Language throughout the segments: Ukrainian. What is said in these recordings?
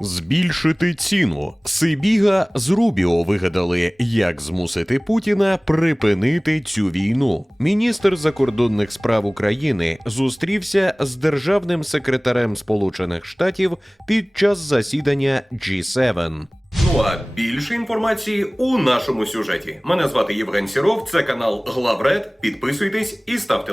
Збільшити ціну. Сибіга з Рубіо вигадали, як змусити Путіна припинити цю війну. Міністр закордонних справ України зустрівся з державним секретарем Сполучених Штатів під час засідання G7. Ну а більше інформації у нашому сюжеті. Мене звати Євген Сіров. Це канал Главред. Підписуйтесь і ставте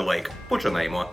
лайк. Починаємо.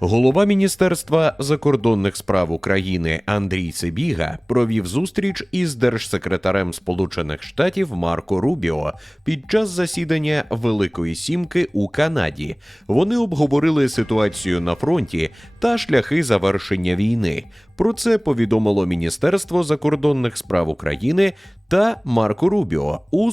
Голова Міністерства закордонних справ України Андрій Сибіга провів зустріч із держсекретарем Сполучених Штатів Марко Рубіо під час засідання Великої Сімки у Канаді. Вони обговорили ситуацію на фронті та шляхи завершення війни. Про це повідомило Міністерство закордонних справ України та Марко Рубіо у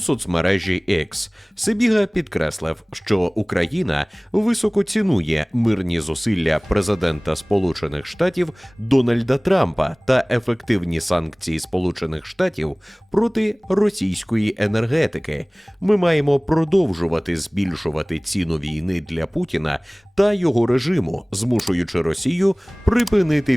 соцмережі X. Сибіга підкреслив, що Україна високо цінує мирні зусилля президента Сполучених Штатів Дональда Трампа та ефективні санкції Сполучених Штатів проти російської енергетики. Ми маємо продовжувати збільшувати ціну війни для Путіна та його режиму, змушуючи Росію припинити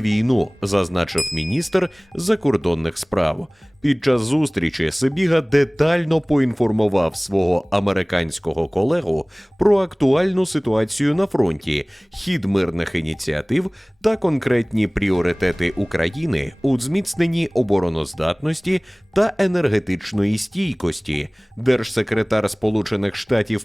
війну, зазначив міністр закордонних справ. Під час зустрічі Сибіга детально поінформував свого американського колегу про актуальну ситуацію на фронті, хід мирних ініціатив та конкретні пріоритети України у зміцненні обороноздатності та енергетичної стійкості. Держсекретар Сполучених Штатів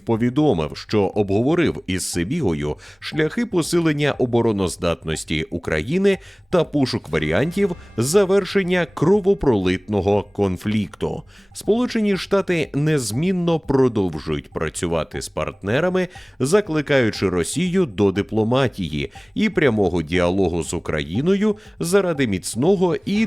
повідомив, що обговорив із Сибігою шляхи посилення обороноздатності України та пошук варіантів завершення кровопролитного конфлікту. Сполучені Штати незмінно продовжують працювати з партнерами, закликаючи Росію до дипломатії і прямого діалогу з Україною заради міцного і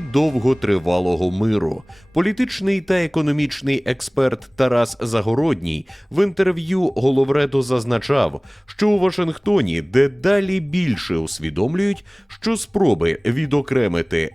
довготривалого миру. Політичний та економічний експерт Тарас Загородній в інтерв'ю Головреду зазначав, що у Вашингтоні дедалі більше усвідомлюють, що спроби відокремити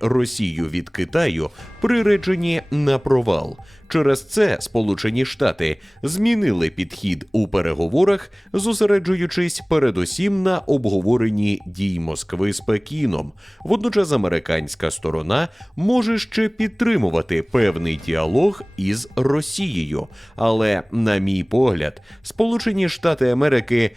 Росію від Китаю приречені на провал. Через це Сполучені Штати змінили підхід у переговорах, зосереджуючись передусім на обговоренні дій Москви з Пекіном. Водночас американська сторона може ще підтримувати певний діалог із Росією. Але, на мій погляд, Сполучені Штати Америки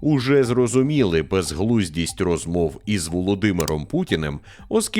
уже зрозуміли безглуздість розмов із Володимиром Путіним,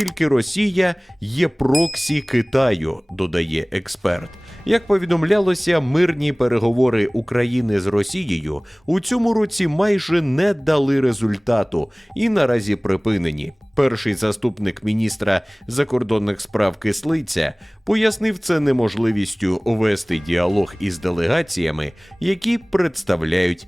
оскільки Росія є проксі Китаю, додає експерт. Як повідомлялося, мирні переговори України з Росією у цьому році майже не дали результату і наразі припинені. Перший заступник міністра закордонних справ Кислиця пояснив це неможливістю вести діалог із делегаціями, які представляють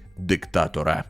диктатора.